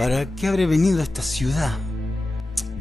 ¿Para qué habré venido a esta ciudad?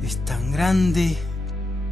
Es tan grande.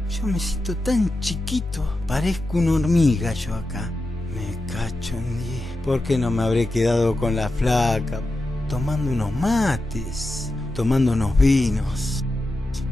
Yo me siento tan chiquito. Parezco una hormiga yo acá. Me cacho en diez. ¿Por qué no me habré quedado con la flaca? Tomando unos mates. Tomando unos vinos.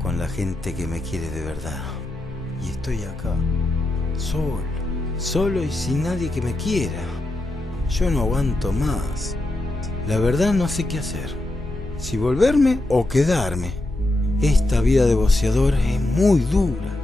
Con la gente que me quiere de verdad. Y estoy acá. Solo. Solo y sin nadie que me quiera. Yo no aguanto más. La verdad no sé qué hacer. Si volverme o quedarme. Esta vida de boceador es muy dura.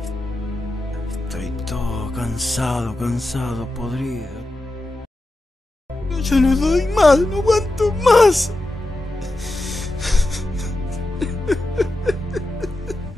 Estoy todo cansado, cansado, podrido. Yo no doy más, no aguanto más.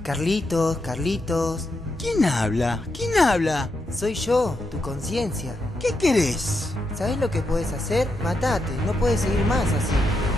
Carlitos, Carlitos, ¿Quién habla? ¿Quién habla? soy yo, tu conciencia. ¿Qué querés? ¿Sabes lo que puedes hacer? Matate, no puedes seguir más así.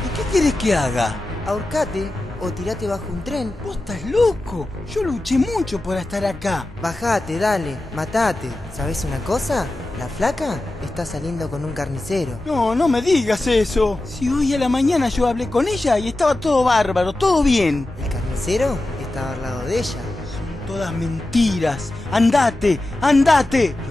¿Y qué querés que haga? Ahorcate o tirate bajo un tren. Vos estás loco. Yo luché mucho por estar acá. Bajate, dale, matate. ¿Sabes una cosa? La flaca está saliendo con un carnicero. No, no me digas eso. Si hoy a la mañana yo hablé con ella y estaba todo bárbaro, todo bien. El carnicero estaba al lado de ella. Son todas mentiras. Andate, andate. Y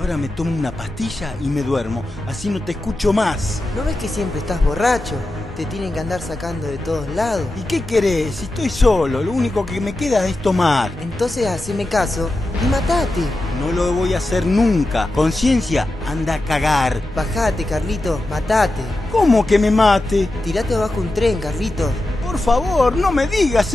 ahora me tomo una pastilla y me duermo. Así no te escucho más. ¿No ves que siempre estás borracho? Te tienen que andar sacando de todos lados. ¿Y qué querés? Si estoy solo, lo único que me queda es tomar. Entonces haceme caso y matate. No lo voy a hacer nunca. Conciencia, anda a cagar. Bajate, Carlitos, matate. ¿Cómo que me mate? Tirate bajo un tren, Carlitos. Por favor, no me digas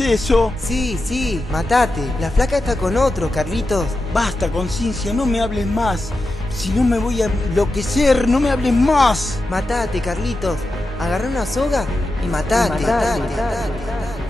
eso. Sí, sí, matate. La flaca está con otro, Carlitos. Basta, conciencia, no me hables más. Si no me voy a enloquecer, no me hables más. Matate, Carlitos. Agarrá una soga y matate. matate, matate. I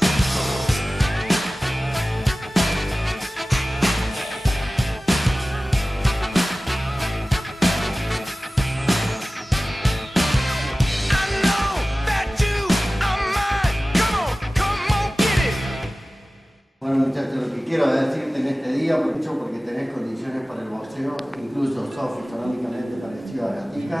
condiciones para el boxeo, incluso sos fisiológicamente parecido a Gatica,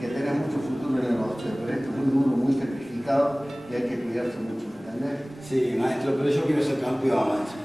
que tenés mucho futuro en el boxeo, pero esto es muy duro, muy sacrificado y hay que cuidarse mucho, ¿entendés? Sí, maestro, pero yo quiero ser campeón, maestro.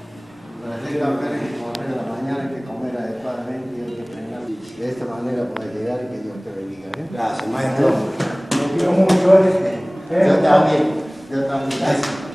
Para ser campeón hay que comer a la mañana, hay que comer adecuadamente y hay que entrenar. De esta manera podés llegar y que Dios te bendiga. ¿eh? Gracias, maestro. Lo quiero mucho, ¿eh? Yo también, yo también. Gracias.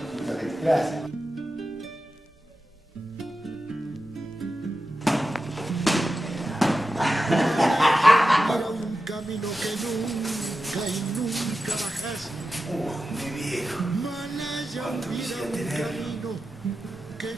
Gracias.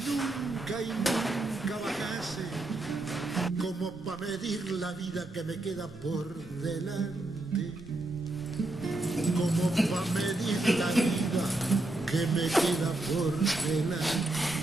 Nunca y nunca bajase. Como para medir la vida que me queda por delante. Como para medir la vida que me queda por delante.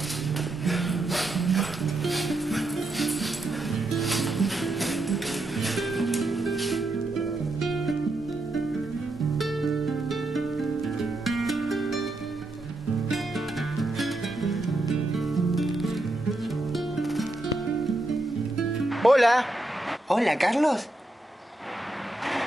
Hola, Carlos.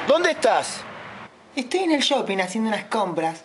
¿dónde estás? Estoy en el shopping haciendo unas compras.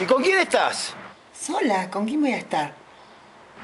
¿Y con quién estás? Sola, ¿con quién voy a estar?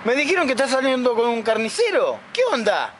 Me dijeron que estás saliendo con un carnicero. ¿Qué onda?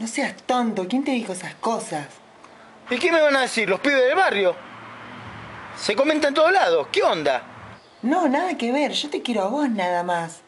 No seas tonto, ¿quién te dijo esas cosas? ¿Y qué me van a decir los pibes del barrio? Se comenta en todos lados. ¿Qué onda? No, nada que ver, yo te quiero a vos nada más.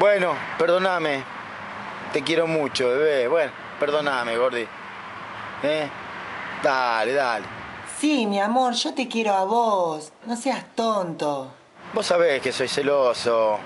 Bueno, perdóname. Te quiero mucho, bebé. Bueno, perdóname, Gordi. ¿Eh? Dale, dale. Sí, mi amor, yo te quiero a vos. No seas tonto. Vos sabés que soy celoso.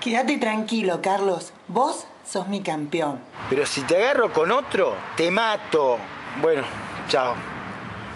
Quédate tranquilo, Carlos. Vos sos mi campeón. Pero si te agarro con otro, te mato. Bueno, chao.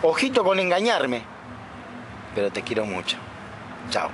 Ojito con engañarme. Pero te quiero mucho. Chao.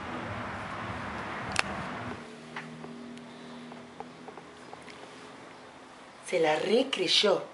Se la recreyó.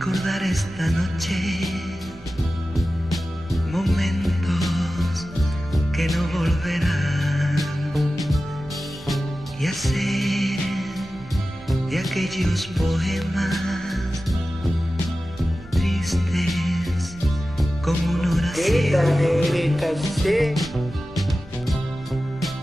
recordar esta noche momentos que no volverán y hacer de aquellos poemas tristes como una oración.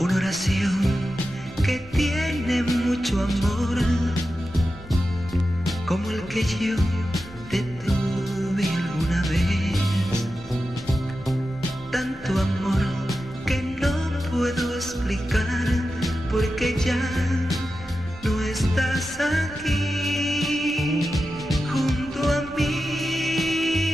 Una oración que tiene mucho amor, como el que yo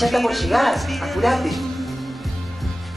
ya está por llegar. Apurate.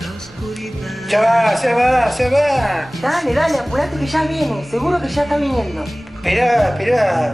La oscuridad. Ya va, se va, se va. Dale, dale, apurate que ya viene. Seguro que ya está viniendo. Esperá, esperá.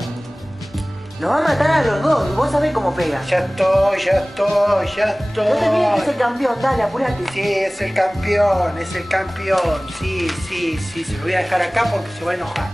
Nos va a matar a los dos y vos sabés cómo pega. Ya estoy, ya estoy, ya estoy. No te olvides que es el campeón, dale, apurate. Sí, es el campeón, es el campeón. Sí, sí, sí, se lo voy a dejar acá porque se va a enojar.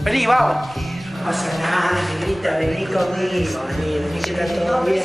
Vení, vamos. No pasa nada, negrita, vení conmigo, vení, vení que está todo bien.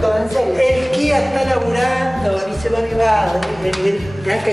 El Kia está laburando, vení, se va a avivar, vení, vení, vení. Tenés que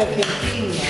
Argentina.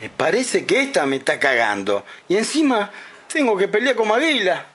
Me parece que esta me está cagando. Y encima tengo que pelear con Maguila.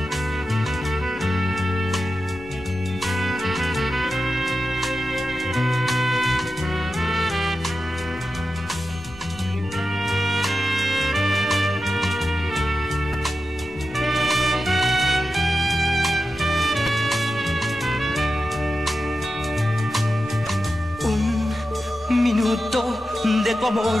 Minuto de tu amor.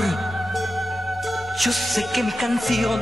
Yo sé que mi canción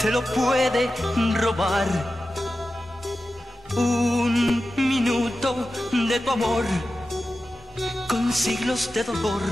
te lo puede robar. Un minuto de tu amor con siglos de dolor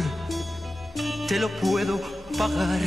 te lo puedo pagar.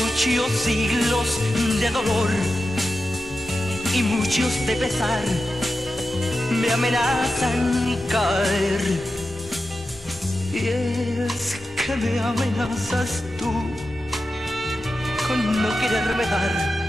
Muchos siglos de dolor y muchos de pesar me amenazan caer. Y es que me amenazas tú con no quererme dar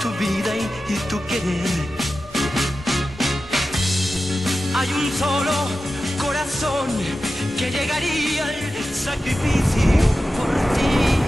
tu vida y, tu querer. Hay un solo corazón que llegaría al sacrificio por ti.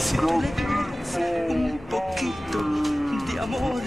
Si tú le un poquito de amor,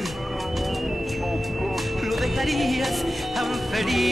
lo dejarías tan feliz.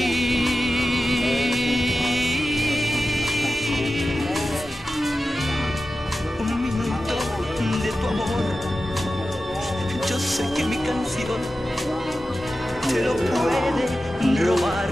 Un minuto de tu amor, yo sé que mi canción te lo puede robar.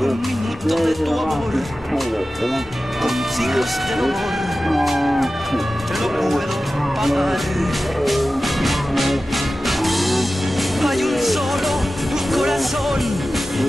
Un, minuto de tu amor, con siglos de dolor, te lo puedo pagar.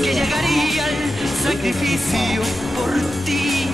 Que llegaría al sacrificio por ti.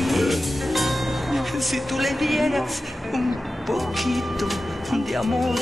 Si tú le dieras un poquito de amor,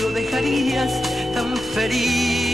lo dejarías tan feliz.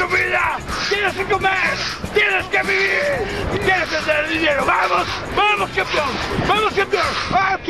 ¡Es humildad! ¡Tienes que comer! ¡Tienes que vivir! ¡Tienes que tener dinero! ¡Vamos! ¡Vamos campeón! ¡Vamos campeón! ¡Ok!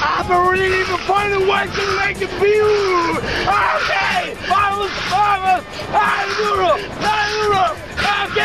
I'm really even find a way to make the view! ¡Ok! ¡Vamos! ¡Vamos! ¡Dale duro! ¡Dale duro! ¡Ok!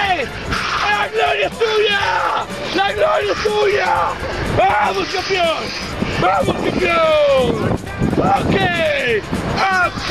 ¡La gloria es tuya! ¡La gloria es tuya! ¡Vamos campeón! ¡Vamos campeón! ¡Ok! ¡Ok!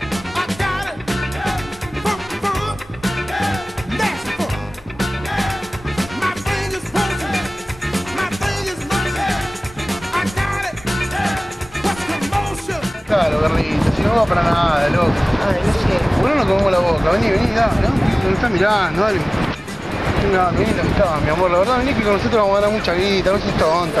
La mitad, mi amor, la verdad, vení que con nosotros vamos a ganar mucha guita, no seas tonta.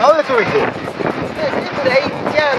¿A dónde estuviste? Estoy por ahí, ya.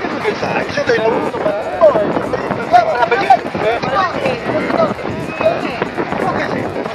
¿Qué pensás? Que yo estoy laburando para... Vamos a pelear.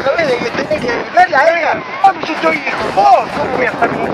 ¿Sabés de que tenés que darle a ella? Vamos, yo estoy hijo, vos, ¿cómo voy a estar con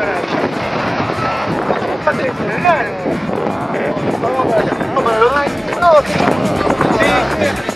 Dejate de frenar. Vamos para allá, vamos para likes. No, sí.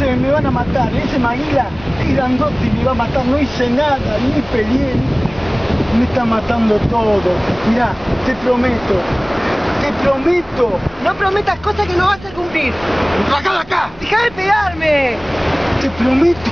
Me van a matar. Ese Maguila es grandote y me va a matar. No hice nada, ni peleé. Me está matando todo. Mirá, te prometo, te prometo. No prometas cosas que no vas a cumplir. ¡Acá de acá! ¡Deja de pegarme! Te prometo,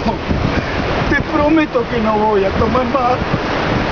te prometo que no voy a tomar más.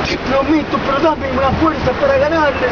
Te prometo, pero dame una fuerza para ganarle.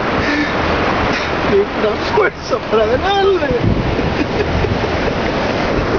Dame una fuerza para ganarle.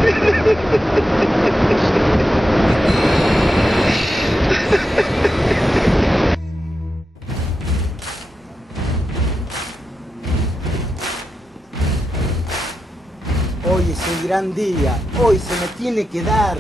Hoy es el gran día, hoy se me tiene que dar.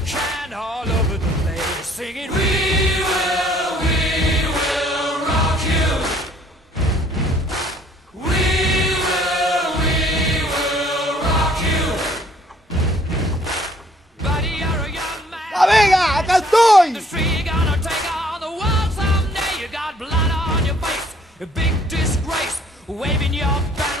Big disgrace. waving your banner